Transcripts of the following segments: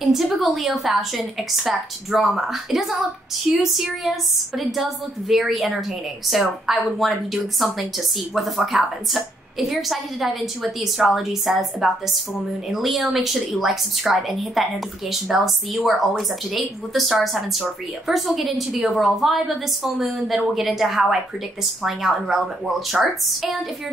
In typical Leo fashion, expect drama. It doesn't look too serious, but it does look very entertaining, so I would want to be doing something to see what the fuck happens. If you're excited to dive into what the astrology says about this full moon in Leo, make sure that you like, subscribe, and hit that notification bell so that you are always up to date with what the stars have in store for you. First, we'll get into the overall vibe of this full moon, then we'll get into how I predict this playing out in relevant world charts. And if you're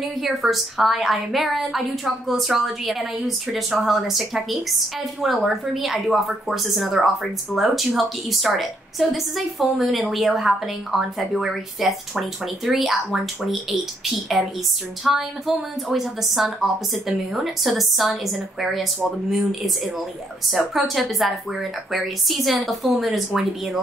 new here, first, hi, I am Maren. I do tropical astrology and I use traditional Hellenistic techniques. And if you want to learn from me, I do offer courses and other offerings below to help get you started. So this is a full moon in Leo happening on February 5th, 2023 at 1.28 p.m. Eastern Time. Full moons always have the sun opposite the moon, so the sun is in Aquarius while the moon is in Leo. So pro tip is that if we're in Aquarius season, the full moon is going to be in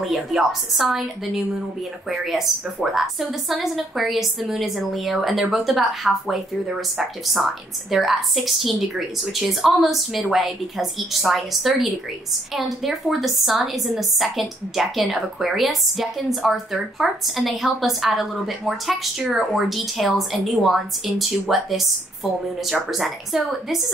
Leo, the opposite sign. The new moon will be in Aquarius before that. So the sun is in Aquarius, the moon is in Leo, and they're both about halfway through their respective signs. They're at 16 degrees, which is almost midway because each sign is 30 degrees. And therefore the sun is in the second decan of Aquarius. Decans are third parts and they help us add a little bit more texture or details and nuance into what this full moon is representing. So this is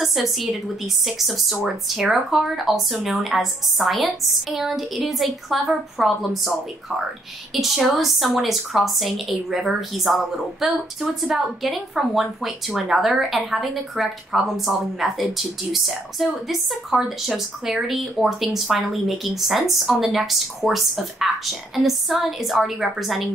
associated with the Six of Swords tarot card, also known as Science, and it is a clever problem-solving card. It shows someone is crossing a river, he's on a little boat, so it's about getting from one point to another and having the correct problem-solving method to do so. So this is a card that shows clarity or things finally making sense on the next course of action. And the sun is already representing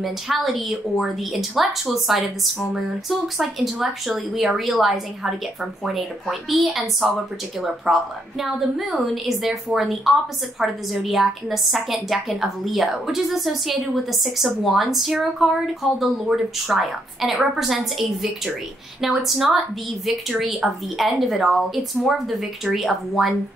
mentality or the intellectual side of this full moon, so it looks like intellectually we are realizing how to get from point A to point B and solve a particular problem. Now, the moon is therefore in the opposite part of the zodiac in the second decan of Leo, which is associated with the Six of Wands tarot card called the Lord of Triumph, and it represents a victory. Now, it's not the victory of the end of it all, it's more of the victory of one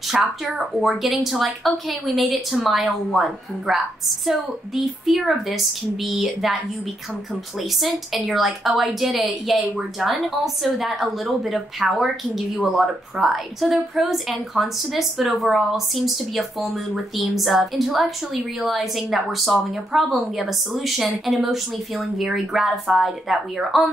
chapter or getting to like, okay, we made it to mile one, congrats. So the fear of this can be that you become complacent and you're like, oh, I did it, yay, we're done. Also that a little bit of power can give you a lot of pride. So there are pros and cons to this, but overall seems to be a full moon with themes of intellectually realizing that we're solving a problem, we have a solution, and emotionally feeling very gratified that we are on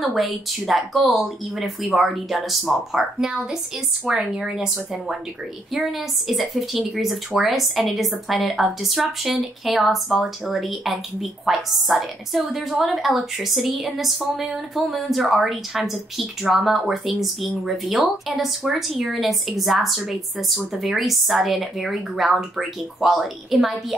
the way to that goal, even if we've already done a small part. Now, this is squaring Uranus within one degree. Uranus Uranus is at 15 degrees of Taurus and it is the planet of disruption, chaos, volatility, and can be quite sudden. So there's a lot of electricity in this full moon. Full moons are already times of peak drama or things being revealed, and a square to Uranus exacerbates this with a very sudden, very groundbreaking quality. It might be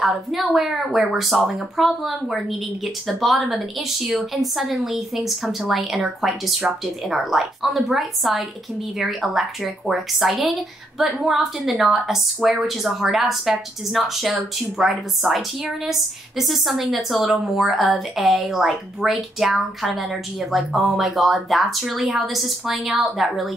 out of nowhere, where we're solving a problem, we're needing to get to the bottom of an issue, and suddenly things come to light and are quite disruptive in our life. On the bright side, it can be very electric or exciting, but more often than not, not a square, which is a hard aspect, does not show too bright of a side to Uranus. This is something that's a little more of a like breakdown kind of energy of like, oh my god, that's really how this is playing out. That really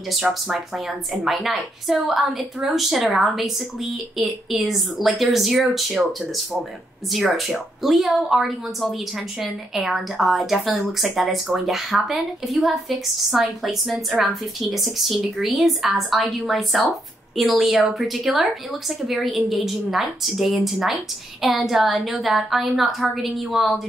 disrupts my plans and my night. So um, it throws shit around. Basically, it is like there's zero chill to this full moon zero chill. Leo already wants all the attention and uh, definitely looks like that is going to happen. If you have fixed sign placements around 15 to 16 degrees, as I do myself, in Leo particular. It looks like a very engaging night, day into night, and uh, know that I am not targeting you all. Do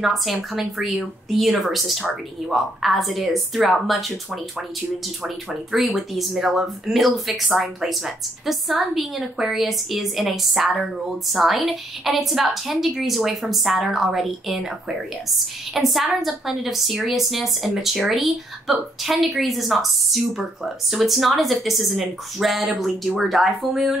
not say I'm coming for you. The universe is targeting you all, as it is throughout much of 2022 into 2023 with these middle of middle fixed sign placements. The sun being in Aquarius is in a Saturn ruled sign, and it's about 10 degrees away from Saturn already in Aquarius. And Saturn's a planet of seriousness and maturity, but 10 degrees is not super close. So it's not as if this is an incredibly do or die full moon.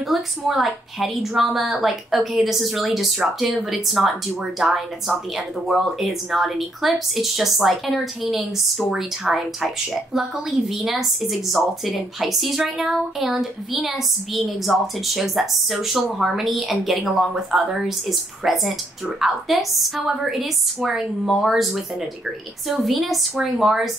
It looks more like petty drama, like, okay, this is really disruptive, but it's not do or die and it's not the end of the world. It is not an eclipse. It's just like entertaining story time type shit. Luckily, Venus is exalted in Pisces right now, and Venus being exalted shows that social harmony and getting along with others is present throughout this. However, it is squaring Mars within a degree. So Venus squaring Mars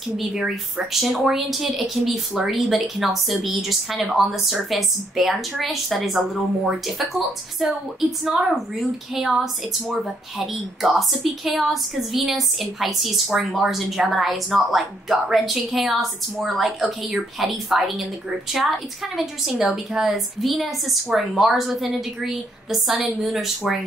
can be very friction oriented. It can be flirty, but it can also be just kind of on the surface, banterish that is a little more difficult. So it's not a rude chaos, it's more of a petty, gossipy chaos, because Venus in Pisces squaring Mars in Gemini is not like gut-wrenching chaos, it's more like, okay, you're petty fighting in the group chat. It's kind of interesting though, because Venus is squaring Mars within a degree, the Sun and Moon are squaring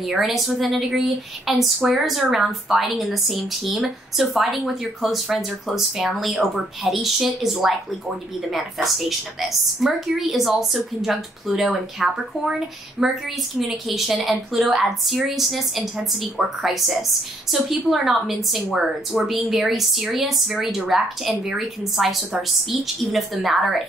Uranus within a degree, and squares are around fighting in the same team, so fighting with your close friends or close family over petty shit is likely going to be the manifestation of this. Mercury is also conjunct Pluto in Capricorn, Mercury's communication, and Pluto adds seriousness, intensity, or crisis. So people are not mincing words. We're being very serious, very direct, and very concise with our speech, even if the matter at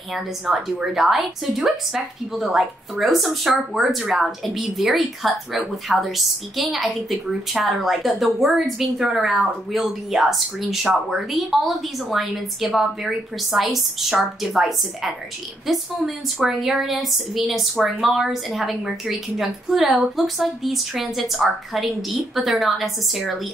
hand is not do or die. So do expect people to like throw some sharp words around and be very cutthroat with how they're speaking. I think the group chat or like the, the words being thrown around will be uh, screenshot worthy. All of these alignments give off very precise, sharp, divisive energy. This full moon squaring Uranus, Venus squaring Mars, and having Mercury conjunct Pluto looks like these transits are cutting deep, but they're not necessarily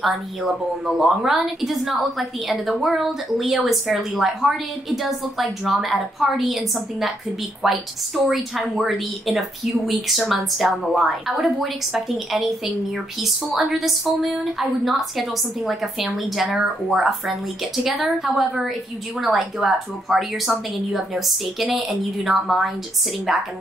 unhealable in the long run. It does not look like the end of the world. Leo is fairly lighthearted. It does look like drama at a party and something that could be quite story time worthy in a few weeks or months down the line. I would avoid expecting anything near peaceful under this full moon. I would not schedule something like a family dinner or a friendly get together. However, if you do want to like go out to a party or something and you have no stake in it and you do not mind sitting back and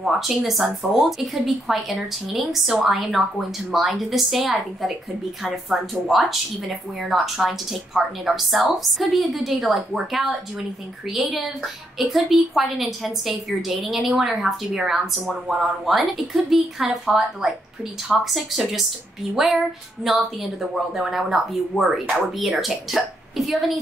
watching this unfold, it could be quite entertaining. So I am not going to mind this day. I think that it could be kind of fun to watch, even if we are not trying to take part in it ourselves. Could be a good day to like work out, do anything creative. It could be quite an intense day if you're dating anyone or have to be around someone one-on-one. -on -one. It could be kind of hot, but like pretty toxic, so just beware. Not the end of the world though, and I would not be worried. I would be entertained. If you have any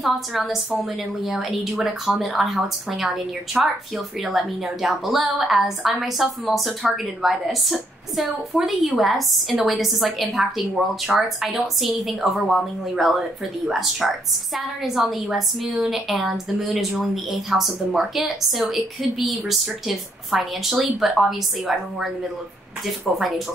thoughts around this full moon in Leo and you do want to comment on how it's playing out in your chart, feel free to let me know down below as I myself am also targeted by this. So for the US, in the way this is like impacting world charts, I don't see anything overwhelmingly relevant for the US charts. Saturn is on the US moon and the moon is ruling the eighth house of the market, so it could be restrictive financially, but obviously I mean we're in the middle of difficult financial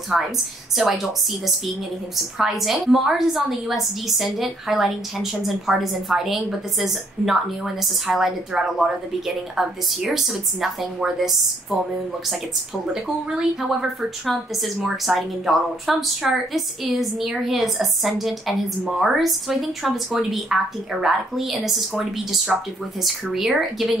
times, so I don't see this being anything surprising. Mars is on the US descendant, highlighting tensions and partisan fighting, but this is not new and this is highlighted throughout a lot of the beginning of this year, so it's nothing where this full moon looks like it's political, really. However, for Trump, this is more exciting in Donald Trump's chart. This is near his ascendant and his Mars, so I think Trump is going to be acting erratically, and this is going to be disruptive with his career, given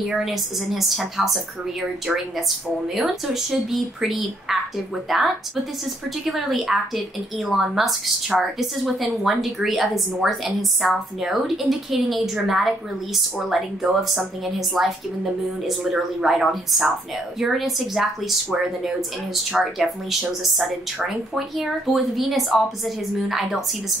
Uranus is in his 10th house of career during this full moon, so it should be pretty active with that that, but this is particularly active in Elon Musk's chart. This is within one degree of his north and his south node, indicating a dramatic release or letting go of something in his life given the moon is literally right on his south node. Uranus exactly square the nodes in his chart definitely shows a sudden turning point here, but with Venus opposite his moon, I don't see this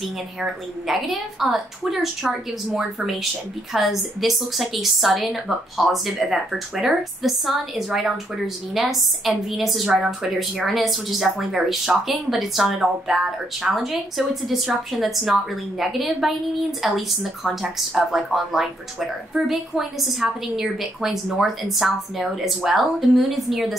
being inherently negative. Uh, Twitter's chart gives more information because this looks like a sudden but positive event for Twitter. The sun is right on Twitter's Venus, and Venus is right on Twitter's Uranus, which is definitely very shocking, but it's not at all bad or challenging. So it's a disruption that's not really negative by any means, at least in the context of like online for Twitter. For Bitcoin, this is happening near Bitcoin's north and south node as well. The moon is near the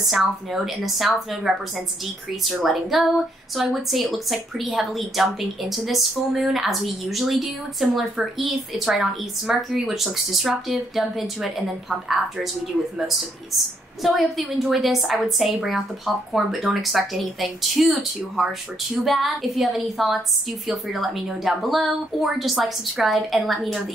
south node, and the south node represents decrease or letting go. So I would say it looks like pretty heavily dumping into this full moon as we usually do. Similar for ETH, it's right on ETH's Mercury, which looks disruptive. Dump into it and then pump after as we do with most of these. So I hope that you enjoyed this. I would say bring out the popcorn, but don't expect anything too, too harsh or too bad. If you have any thoughts, do feel free to let me know down below, or just like, subscribe, and let me know that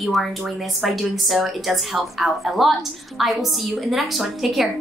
you are enjoying this. By doing so, it does help out a lot. I will see you in the next one. Take care.